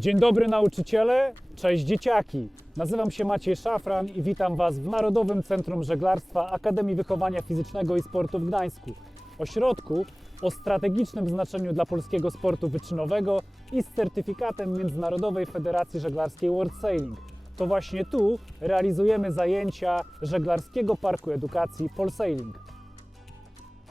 Dzień dobry nauczyciele, cześć dzieciaki. Nazywam się Maciej Szafran i witam Was w Narodowym Centrum Żeglarstwa Akademii Wychowania Fizycznego i Sportu w Gdańsku. Ośrodku o strategicznym znaczeniu dla polskiego sportu wyczynowego i z certyfikatem Międzynarodowej Federacji Żeglarskiej World Sailing. To właśnie tu realizujemy zajęcia Żeglarskiego Parku Edukacji Polsailing.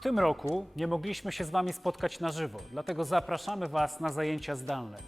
Tym roku nie mogliśmy się z Wami spotkać na żywo, dlatego zapraszamy Was na zajęcia zdalne.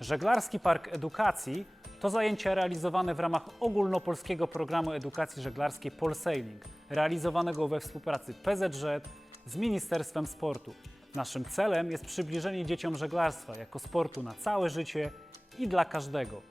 Żeglarski Park Edukacji to zajęcia realizowane w ramach ogólnopolskiego programu edukacji żeglarskiej Polsailing, realizowanego we współpracy PZŻ z Ministerstwem Sportu. Naszym celem jest przybliżenie dzieciom żeglarstwa jako sportu na całe życie i dla każdego.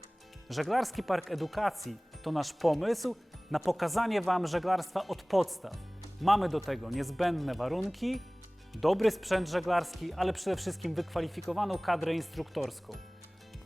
Żeglarski Park Edukacji to nasz pomysł na pokazanie Wam żeglarstwa od podstaw. Mamy do tego niezbędne warunki, dobry sprzęt żeglarski, ale przede wszystkim wykwalifikowaną kadrę instruktorską.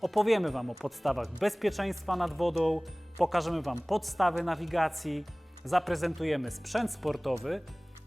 Opowiemy Wam o podstawach bezpieczeństwa nad wodą, pokażemy Wam podstawy nawigacji, zaprezentujemy sprzęt sportowy,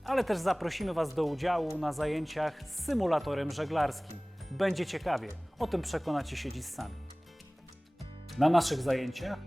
ale też zaprosimy Was do udziału na zajęciach z symulatorem żeglarskim. Będzie ciekawie, o tym przekonacie się dziś sami. Na naszych zajęciach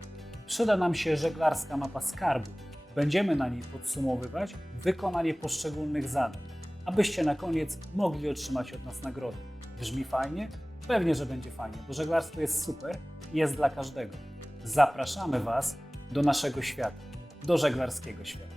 przyda nam się żeglarska mapa skarbu. Będziemy na niej podsumowywać wykonanie poszczególnych zadań, abyście na koniec mogli otrzymać od nas nagrodę. Brzmi fajnie? Pewnie, że będzie fajnie, bo żeglarstwo jest super i jest dla każdego. Zapraszamy Was do naszego świata, do żeglarskiego świata.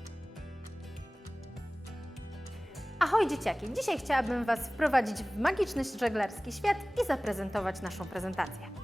Ahoj dzieciaki! Dzisiaj chciałabym Was wprowadzić w magiczny żeglarski świat i zaprezentować naszą prezentację.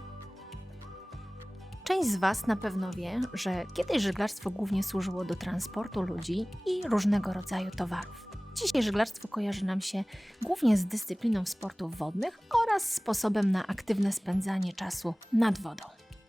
Część z Was na pewno wie, że kiedyś żeglarstwo głównie służyło do transportu ludzi i różnego rodzaju towarów. Dzisiaj żeglarstwo kojarzy nam się głównie z dyscypliną sportów wodnych oraz sposobem na aktywne spędzanie czasu nad wodą.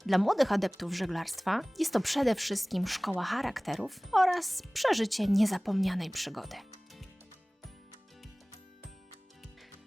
Dla młodych adeptów żeglarstwa jest to przede wszystkim szkoła charakterów oraz przeżycie niezapomnianej przygody.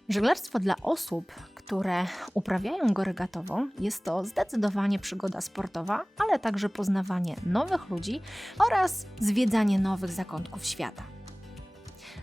Żeglarstwo dla osób, które uprawiają go regatowo, jest to zdecydowanie przygoda sportowa, ale także poznawanie nowych ludzi oraz zwiedzanie nowych zakątków świata.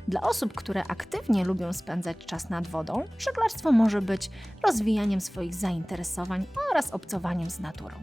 Dla osób, które aktywnie lubią spędzać czas nad wodą, żeglarstwo może być rozwijaniem swoich zainteresowań oraz obcowaniem z naturą.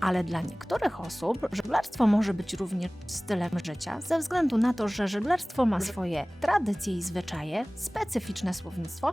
Ale dla niektórych osób żeglarstwo może być również stylem życia, ze względu na to, że żeglarstwo ma swoje tradycje i zwyczaje, specyficzne słownictwo,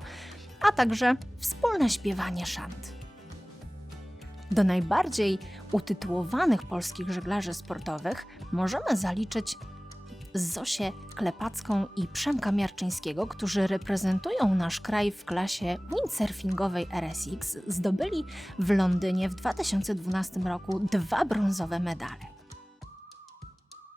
a także wspólne śpiewanie szant. Do najbardziej utytułowanych polskich żeglarzy sportowych możemy zaliczyć Zosię Klepacką i Przemka Miarczyńskiego, którzy reprezentują nasz kraj w klasie windsurfingowej RSX, zdobyli w Londynie w 2012 roku dwa brązowe medale.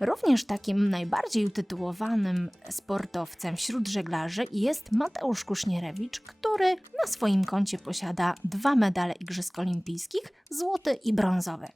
Również takim najbardziej utytułowanym sportowcem wśród żeglarzy jest Mateusz Kusznierewicz, który na swoim koncie posiada dwa medale Igrzysk Olimpijskich, złoty i brązowy.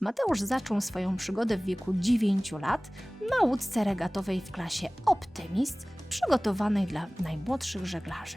Mateusz zaczął swoją przygodę w wieku 9 lat na łódce regatowej w klasie Optymist, przygotowanej dla najmłodszych żeglarzy.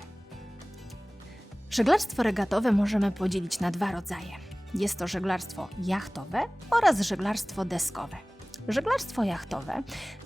Żeglarstwo regatowe możemy podzielić na dwa rodzaje. Jest to żeglarstwo jachtowe oraz żeglarstwo deskowe. Żeglarstwo jachtowe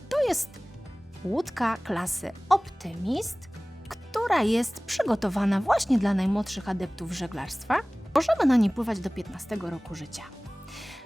to jest łódka klasy Optymist, która jest przygotowana właśnie dla najmłodszych adeptów żeglarstwa. Możemy na niej pływać do 15 roku życia.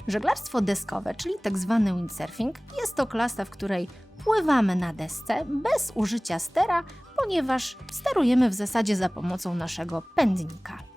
Żeglarstwo deskowe, czyli tak zwany windsurfing, jest to klasa, w której pływamy na desce bez użycia stera, ponieważ sterujemy w zasadzie za pomocą naszego pędnika.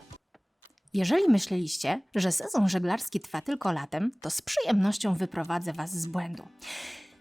Jeżeli myśleliście, że sezon żeglarski trwa tylko latem, to z przyjemnością wyprowadzę Was z błędu.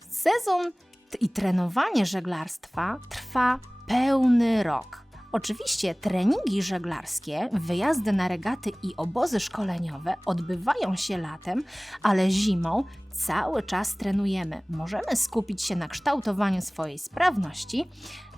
Sezon i trenowanie żeglarstwa trwa pełny rok. Oczywiście treningi żeglarskie, wyjazdy na regaty i obozy szkoleniowe odbywają się latem, ale zimą cały czas trenujemy. Możemy skupić się na kształtowaniu swojej sprawności,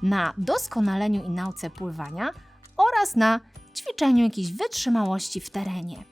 na doskonaleniu i nauce pływania oraz na ćwiczeniu jakiejś wytrzymałości w terenie.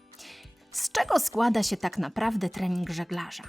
Z czego składa się tak naprawdę trening żeglarza?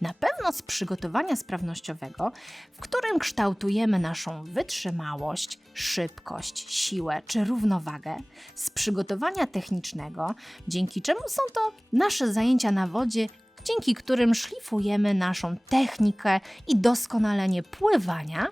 Na pewno z przygotowania sprawnościowego, w którym kształtujemy naszą wytrzymałość, szybkość, siłę czy równowagę, z przygotowania technicznego, dzięki czemu są to nasze zajęcia na wodzie, dzięki którym szlifujemy naszą technikę i doskonalenie pływania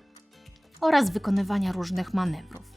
oraz wykonywania różnych manewrów.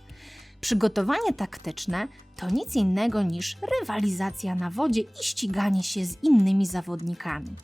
Przygotowanie taktyczne to nic innego niż rywalizacja na wodzie i ściganie się z innymi zawodnikami.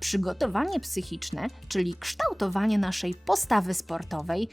Przygotowanie psychiczne, czyli kształtowanie naszej postawy sportowej,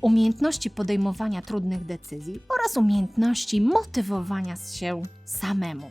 umiejętności podejmowania trudnych decyzji oraz umiejętności motywowania się samemu.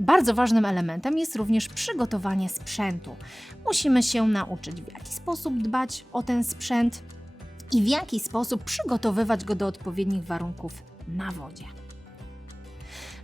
Bardzo ważnym elementem jest również przygotowanie sprzętu. Musimy się nauczyć, w jaki sposób dbać o ten sprzęt i w jaki sposób przygotowywać go do odpowiednich warunków na wodzie.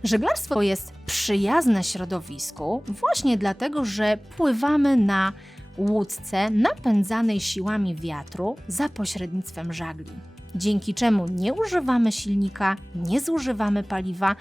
Żeglarstwo jest przyjazne środowisku właśnie dlatego, że pływamy na łódce napędzanej siłami wiatru za pośrednictwem żagli, dzięki czemu nie używamy silnika, nie zużywamy paliwa,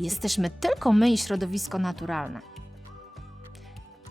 jesteśmy tylko my i środowisko naturalne.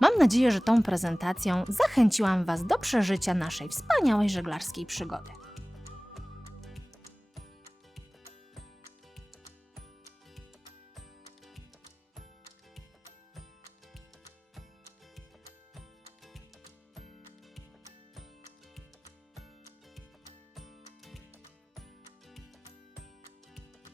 Mam nadzieję, że tą prezentacją zachęciłam Was do przeżycia naszej wspaniałej żeglarskiej przygody.